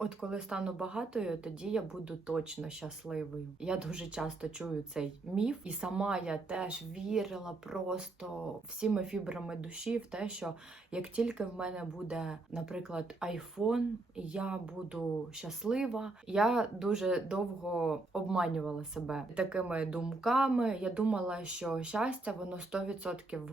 От коли стану багатою, тоді я буду точно щасливою. Я дуже часто чую цей міф, і сама я теж вірила просто всіми фібрами душі в те, що як тільки в мене буде, наприклад, айфон, я буду щаслива. Я дуже довго обманювала себе такими думками. Я думала, що щастя воно 100% в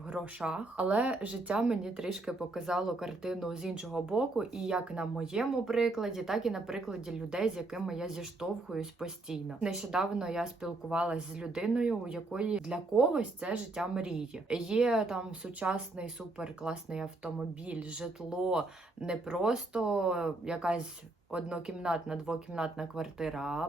грошах, але життя мені трішки показало картину з іншого боку, і як на моєму прикладі, так і на прикладі людей, з якими я зіштовхуюсь постійно. Нещодавно я спілкувалася з людиною, у якої для когось це життя мрії. Є там сучасний суперкласний автомобіль, житло, не просто якась. Однокімнатна, двокімнатна квартира, а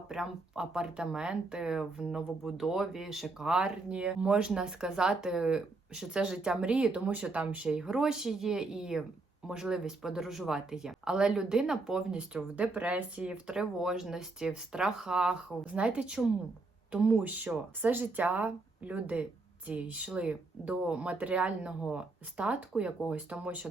прям апартаменти в новобудові, шикарні. Можна сказати, що це життя мрії, тому що там ще й гроші є, і можливість подорожувати є. Але людина повністю в депресії, в тривожності, в страхах. Знаєте чому? Тому що все життя люди ці йшли до матеріального статку якогось, тому що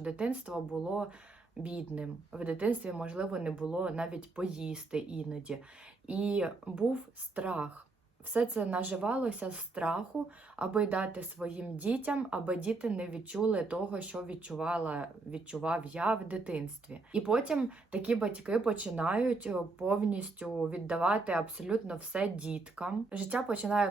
дитинство було бідним. В дитинстві, можливо, не було навіть поїсти іноді. І був страх. Все це наживалося з страху, аби дати своїм дітям, аби діти не відчули того, що відчувала, відчував я в дитинстві. І потім такі батьки починають е, повністю віддавати абсолютно все діткам. Життя починає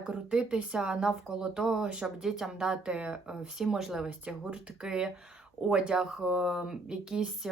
крутитися навколо того, щоб дітям дати е, всі можливості: гуртки, одяг, е, якісь.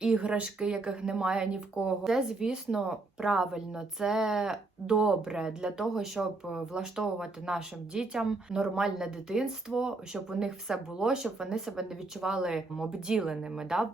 Іграшки, яких немає ні в кого, це звісно правильно, це добре для того, щоб е, влаштовувати нашим дітям нормальне дитинство, щоб у них все було, щоб вони себе не відчували обділеними, да?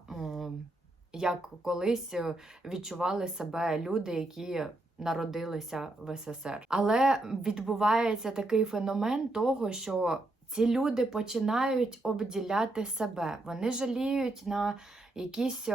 як колись е, відчували себе люди, які народилися в СССР. Але відбувається такий феномен того, що ці люди починають обділяти себе. Вони жаліють на якісь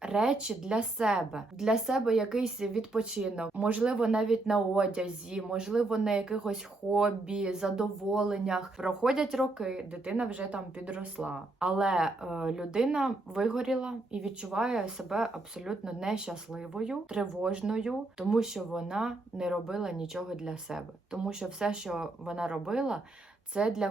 речі для себе, для себе якийсь відпочинок, можливо, навіть на одязі, можливо, на якихось хобі, задоволеннях. Проходять роки, дитина вже там підросла, але е, людина вигоріла і відчуває себе абсолютно нещасливою, тривожною, тому що вона не робила нічого для себе, тому що все, що вона робила. Це для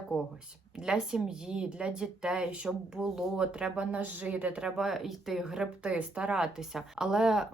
когось, для сім'ї, для дітей, щоб було, треба нажити, треба йти, гребти, старатися. Але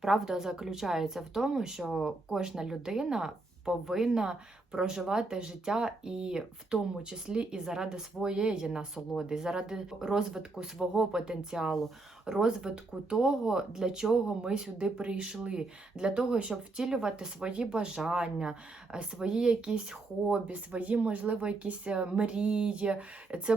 правда заключається в тому, що кожна людина повинна проживати життя і в тому числі і заради своєї насолоди, заради розвитку свого потенціалу, розвитку того, для чого ми сюди прийшли, для того, щоб втілювати свої бажання, е, свої якісь хобі, свої, можливо, якісь е, мрії. Це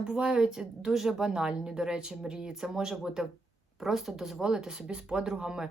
бувають дуже банальні, до речі, мрії. Це може бути просто дозволити собі з подругами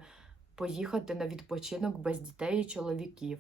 поїхати на відпочинок без дітей і чоловіків,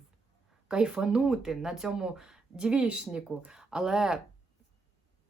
кайфанути на цьому двішнику. Але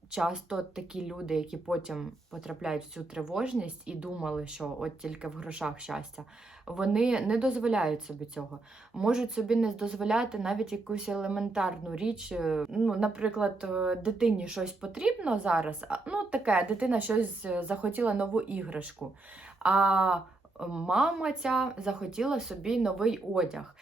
часто такі люди, які потім потрапляють в цю тривожність і думали, що от тільки в грошах щастя, вони не дозволяють собі цього. Можуть собі не дозволяти навіть якусь елементарну річ. е, Ну, наприклад, е, дитині щось потрібно зараз. Ну, таке, дитина щось е, захотіла нову іграшку. А мама ця захотіла собі новий одяг.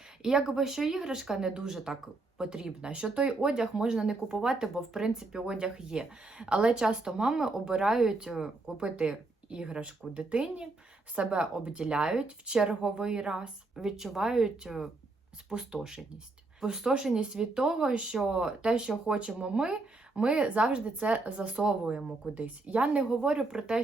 І якби що іграшка не дуже так потрібна, що той одяг можна не купувати, бо в принципі одяг є. Але часто мами обирають е, купити іграшку дитині, себе обділяють в черговий раз, відчувають е, спустошеність. Спустошеність від того, що те, що хочемо ми, ми завжди це засовуємо кудись. Я не говорю про те,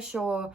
що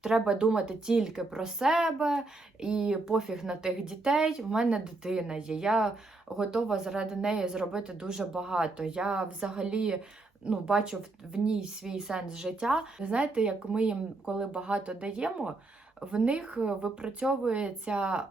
треба думати тільки про себе і пофіг на тих дітей. В мене дитина є. Я готова заради неї зробити дуже багато. Я взагалі ну, бачу в, ній свій сенс життя. Знаєте, як ми їм, коли багато даємо, в них е, випрацьовується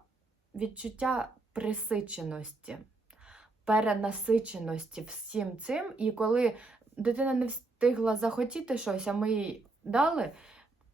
відчуття присиченості, перенасиченості всім цим. І коли дитина не встигла захотіти щось, а ми їй дали.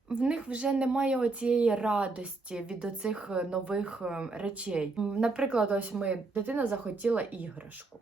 В них вже немає оцієї радості від оцих е, нових е, речей. Наприклад, ось ми дитина захотіла іграшку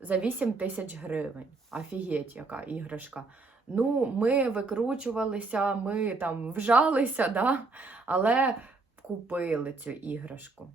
за 8 тисяч гривень. Офігеть, яка іграшка. Ну, ми викручувалися, ми там вжалися, да? але купили цю іграшку.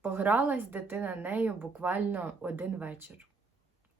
Погралась дитина нею буквально один вечір.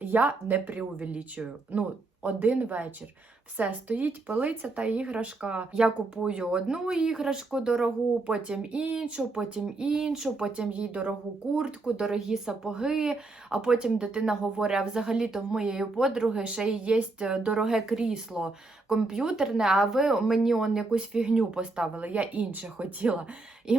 Я не преувеличую. Ну, один вечір. Все, стоїть полиця та іграшка. Я купую одну іграшку дорогу, потім іншу, потім іншу, потім їй дорогу куртку, дорогі сапоги. А потім дитина говорить: а взагалі-то в моєї подруги ще й є дороге крісло комп'ютерне, а ви мені он якусь фігню поставили, я інше хотіла. І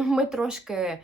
ми трошки е,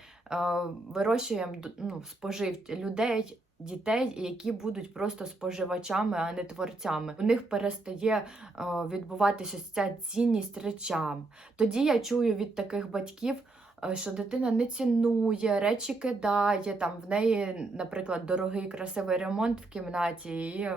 вирощуємо ну, спожив людей. Дітей, які будуть просто споживачами, а не творцями. У них перестає е, відбуватися ця цінність речам. Тоді я чую від таких батьків, е, що дитина не цінує, речі кидає, там в неї, наприклад, дорогий красивий ремонт в кімнаті, і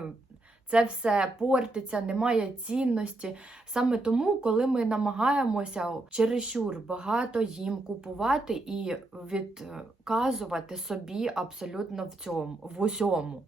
це все портиться, немає цінності. Саме тому, коли ми намагаємося чересчур багато їм купувати і відказувати собі абсолютно в цьому, в усьому.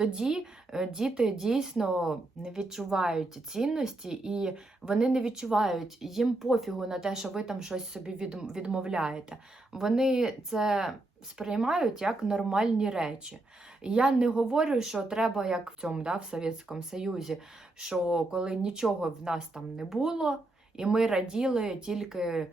Тоді е, діти дійсно не відчувають цінності, і вони не відчувають їм пофігу на те, що ви там щось собі відмовляєте. Вони це сприймають як нормальні речі. Я не говорю, що треба, як в цьому, да, в Совєтському Союзі, що коли нічого в нас там не було, і ми раділи тільки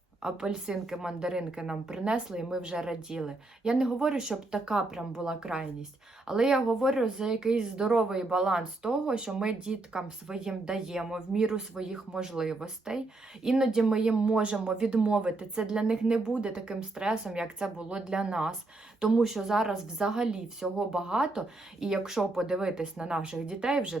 апельсинки, мандаринки нам принесли, і ми вже раділи. Я не говорю, щоб така прям була крайність, але я говорю за якийсь здоровий баланс того, що ми діткам своїм даємо в міру своїх можливостей. Іноді ми їм можемо відмовити. Це для них не буде таким стресом, як це було для нас. Тому що зараз взагалі всього багато, і якщо подивитись на наших дітей, вже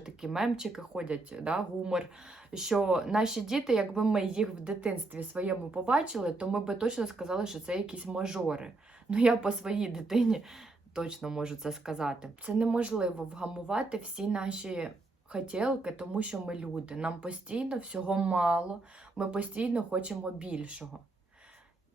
такі мемчики ходять, да, гумор. Що наші діти, якби ми їх в дитинстві своєму побачили, то ми би точно сказали, що це якісь мажори. Ну я по своїй дитині точно можу це сказати. Це неможливо вгамувати всі наші хотілки, тому що ми люди. Нам постійно всього мало, ми постійно хочемо більшого.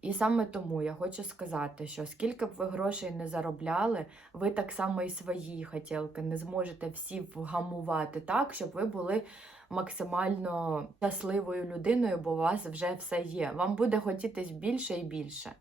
І саме тому я хочу сказати, що скільки б ви грошей не заробляли, ви так само і свої хотілки не зможете всі вгамувати так, щоб ви були максимально щасливою людиною, бо у вас вже все є. Вам буде хотітись більше і більше.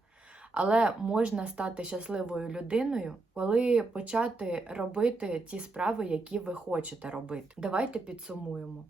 Але можна стати щасливою людиною, коли почати робити ті справи, які ви хочете робити. Давайте підсумуємо.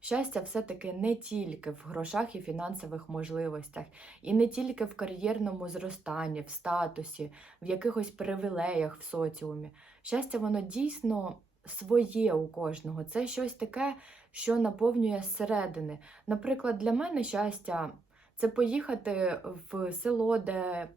Щастя, все-таки не тільки в грошах і фінансових можливостях, і не тільки в кар'єрному зростанні, в статусі, в якихось привілеях в соціумі. Щастя, воно дійсно своє у кожного. Це щось таке, що наповнює зсередини. Наприклад, для мене щастя це поїхати в село, де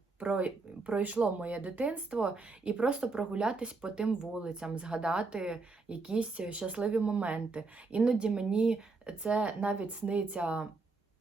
пройшло моє дитинство, і просто прогулятись по тим вулицям, згадати якісь щасливі моменти. Іноді мені це навіть сниться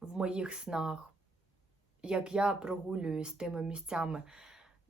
в моїх снах, як я прогулююсь тими місцями.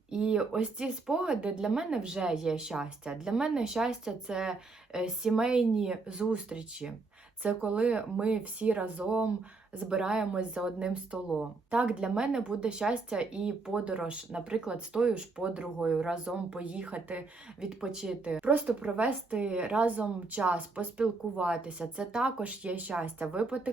І ось ці спогади для мене вже є щастя. Для мене щастя це е, сімейні зустрічі. Це коли ми всі разом збираємось за одним столом. Так, для мене буде щастя і подорож, наприклад, з тою ж подругою разом поїхати, відпочити, просто провести разом час, поспілкуватися. Це також є щастя, випити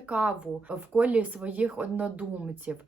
каву в колі своїх однодумців.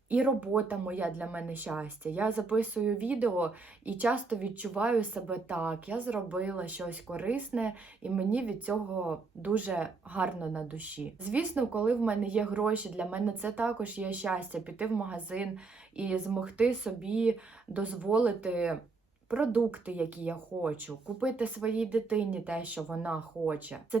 І робота моя для мене щастя. Я записую відео і часто відчуваю себе так. Я зробила щось корисне, і мені від цього дуже гарно на душі. Звісно, коли в мене є гроші, для мене це також є щастя піти в магазин і змогти собі дозволити. Продукти, які я хочу, купити своїй дитині те, що вона хоче. Це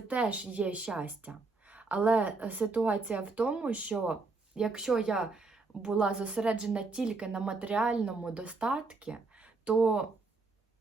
теж є щастя. Але ситуація в тому, що якщо я була зосереджена тільки на матеріальному достатку, то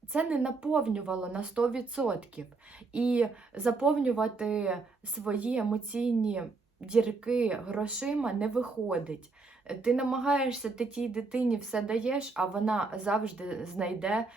це не наповнювало на 100%. І заповнювати свої емоційні дірки грошима не виходить. Ти намагаєшся, ти тій дитині все даєш, а вона завжди знайде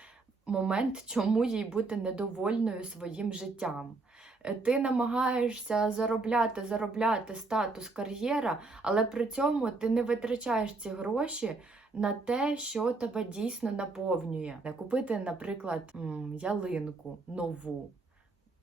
момент, чому їй бути недовольною своїм життям. Е, Ти намагаєшся заробляти, заробляти статус, кар'єра, але при цьому ти не витрачаєш ці гроші на те, що тебе дійсно наповнює. Купити, наприклад, ялинку нову,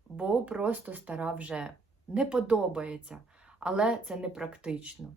бо просто стара вже не подобається, але це не практично.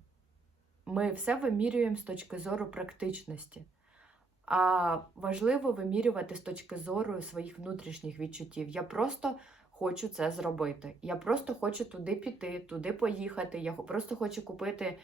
ми все вимірюємо з точки зору практичності. А важливо вимірювати з точки зору своїх внутрішніх відчуттів. Я просто хочу це зробити. Я просто хочу туди піти, туди поїхати. Я просто хочу купити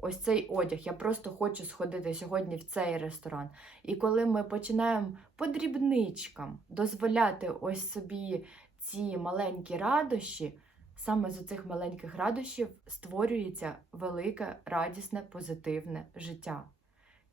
ось цей одяг. Я просто хочу сходити сьогодні в цей ресторан. І коли ми починаємо по дрібничкам дозволяти ось собі ці маленькі радощі, саме з цих маленьких радощів створюється велике, радісне, позитивне життя.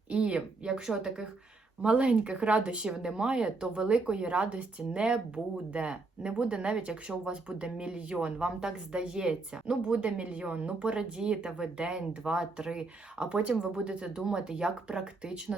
І якщо таких маленьких радощів немає, то великої радості не буде. Не буде навіть якщо у вас буде мільйон. Вам так здається. Ну буде мільйон, ну порадієте ви день, два, три. А потім ви будете думати, як практично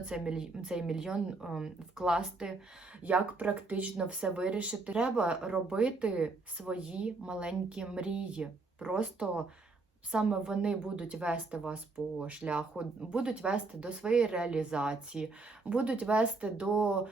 цей мільйон, ем, вкласти, як практично все вирішити. Треба робити свої маленькі мрії. Просто саме вони будуть вести вас по шляху, будуть вести до своєї реалізації, будуть вести до е,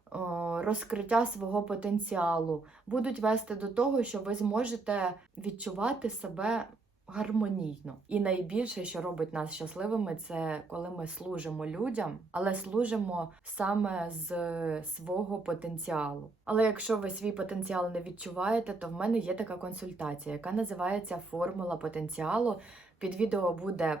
розкриття свого потенціалу, будуть вести до того, що ви зможете відчувати себе гармонійно. І найбільше, що робить нас щасливими, це коли ми служимо людям, але служимо саме з свого потенціалу. Але якщо ви свій потенціал не відчуваєте, то в мене є така консультація, яка називається Формула потенціалу. Під відео буде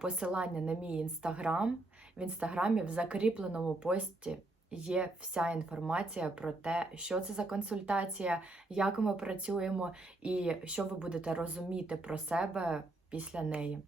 посилання на мій інстаграм. В інстаграмі в закріпленому пості є вся інформація про те, що це за консультація, як ми працюємо і що ви будете розуміти про себе після неї.